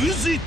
EXIT